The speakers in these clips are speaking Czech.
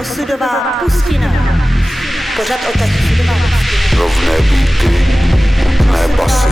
Osudová pustina. Pořad o tak Rovné beaty, ne basy.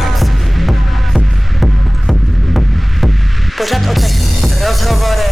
Pořad o tak Rozhovory,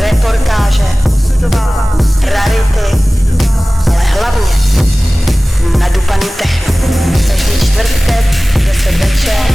reportáže, rarity, ale hlavně nadupaný techno. Každý čtvrtek, 10 večer,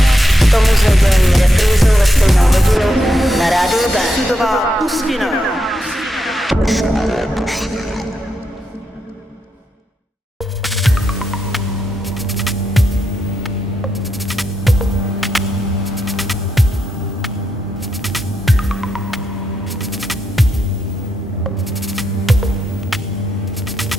tomu s nedělní reprízou ve stejnou hodinu na rádiu B. Osudová pustina.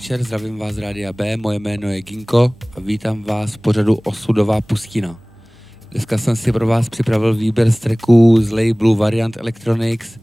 Večer, zdravím vás z Rádia B, moje jméno je Ginko a vítám vás v pořadu Osudová pustina. Dneska jsem si pro vás připravil výběr z tracků z labelu Variant Electronics.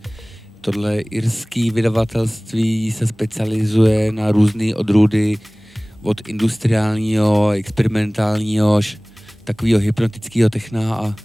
Tohle irský vydavatelství se specializuje na různé odrůdy od industriálního, experimentálního takového hypnotického techna a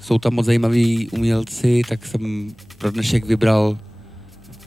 jsou tam moc zajímaví umělci, tak jsem pro dnešek vybral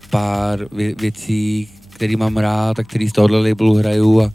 pár vě- věcí, který mám rád a který z tohohle labelu hraju a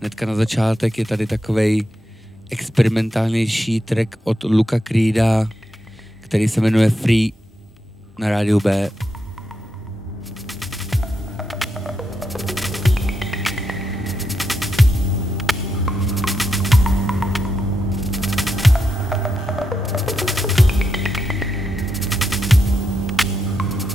hnedka na začátek je tady takovej experimentálnější track od Luka Creeda, který se jmenuje Free na rádiu B.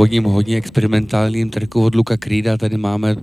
po úvodním hodně experimentálním tracku od Luka Creeda tady máme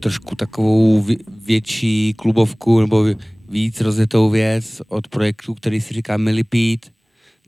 trošku takovou větší klubovku nebo víc rozjetou věc od projektu, který si říká Millipede,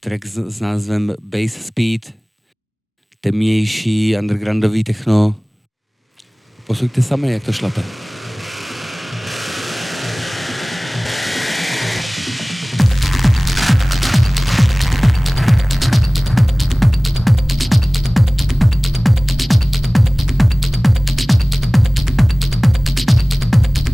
track s, s názvem Bass Speed, temnější, undergroundový techno. Posuďte sami, jak to šlape.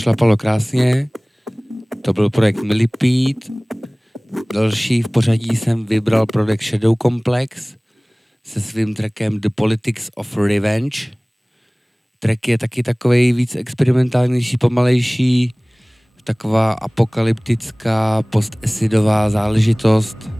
Šlapalo krásně. To byl projekt Millipede. Další v pořadí jsem vybral projekt Shadow Complex se svým trackem The Politics of Revenge. Track je taky takový víc experimentálnější, pomalejší, taková apokalyptická, postesidová záležitost.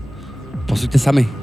Posuďte sami.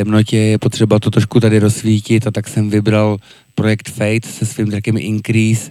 Temnotě je potřeba to trošku tady rozsvítit a tak jsem vybral projekt Fate se svým trackem Increase,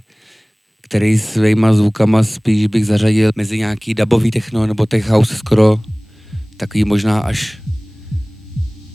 který svýma zvukama spíš bych zařadil mezi nějaký dubový techno nebo tech house skoro takový možná až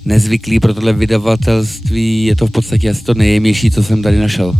nezvyklý pro tohle vydavatelství. Je to v podstatě asi to nejjemnější, co jsem tady našel.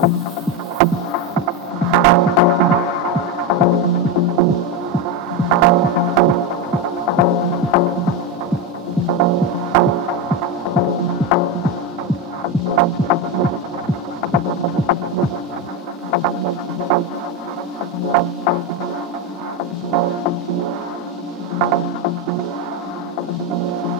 thank you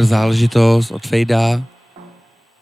Super záležitost od Fejda.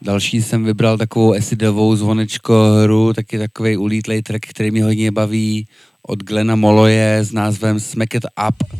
Další jsem vybral takovou acidovou zvonečko hru, taky takový ulítlej track, který mě hodně baví od Glena Moloje s názvem Smack It Up.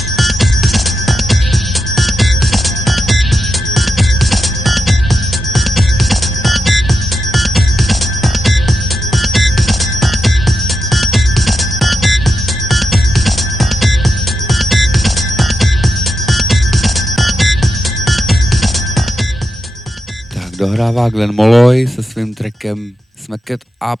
Nahrává Glenn Molloy se svým trackem Smack It Up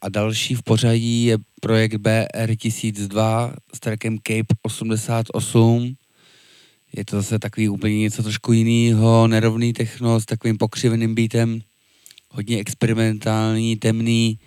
a další v pořadí je projekt BR1002 s trackem Cape 88. Je to zase takový úplně něco trošku jiného, nerovný techno s takovým pokřiveným beatem, hodně experimentální, temný,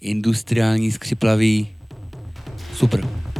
industriální, skřiplavý. Super.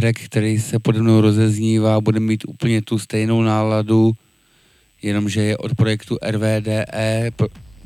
Track, který se pode mnou rozeznívá, bude mít úplně tu stejnou náladu, jenomže je od projektu RVDE,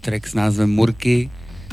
track s názvem Murky,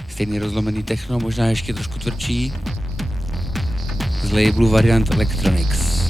stejný rozlomený techno, možná ještě trošku tvrdší, z labelu Variant Electronics.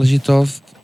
Záležitost.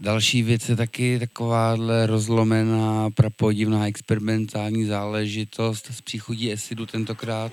Další věc je taky takováhle rozlomená, prapodivná experimentální záležitost z příchodí Esidu tentokrát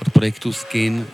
od projektu Skin.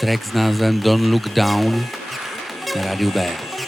Track s názvem Don't Look Down na rádiu B.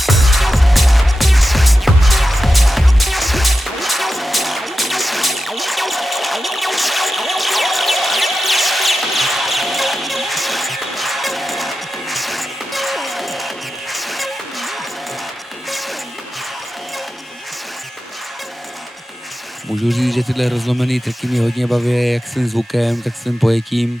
tyhle rozlomený triky mě hodně baví, jak svým zvukem, tak svým pojetím.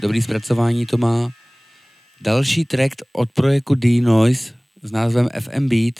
Dobrý zpracování to má. Další track od projektu D-Noise s názvem FM Beat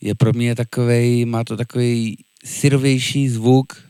je pro mě takový, má to takový syrovější zvuk,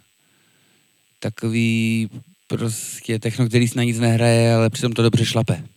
takový prostě techno, který si na nic nehraje, ale přitom to dobře šlape.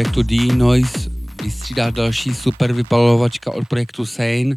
Projektu D-Noise vystřídá další super vypalovačka od projektu Sane,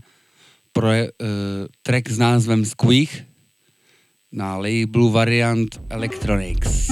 pro, uh, track s názvem Squeak na labelu Variant Electronics.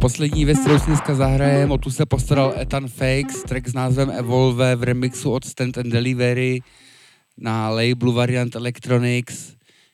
Poslední věc, kterou si dneska zahrajem, o tu se postaral Ethan Fakes, track s názvem Evolve v remixu od Stand and Delivery na labelu Variant Electronics.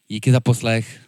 Díky za poslech.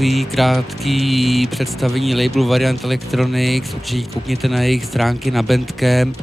Takový krátký představení labelu Variant Electronics, určitě koukněte na jejich stránky na Bandcamp,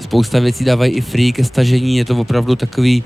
spousta věcí dávají i free ke stažení, je to opravdu takový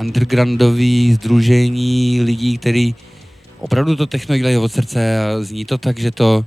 undergroundový združení lidí, který opravdu to techno dělají od srdce a zní to tak, že to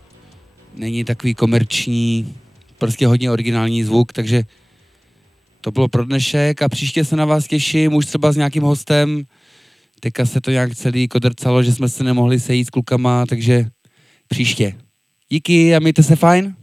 není takový komerční, prostě hodně originální zvuk, takže to bylo pro dnešek a příště se na vás těším už třeba s nějakým hostem, Teďka se to nějak celý kodrcalo, že jsme se nemohli sejít s klukama, takže příště. Díky a mějte se fajn.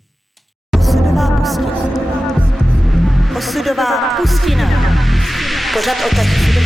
Osudová pustina. Pořad o tech.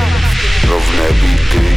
Rovné beaty,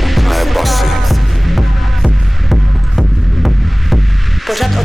hutné basy. Pořad o.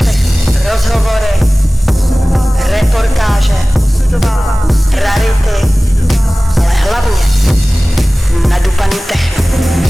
Rozhovory, reportáže, rarity, ale hlavně nadupaný techno.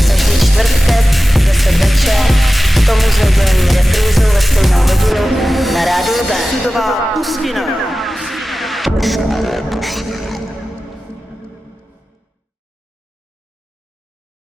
Každý čtvrtek, 10 večer, k tomu s nedělní reprízou ve stejnou hodinu na rádiu B. Osudová pustina.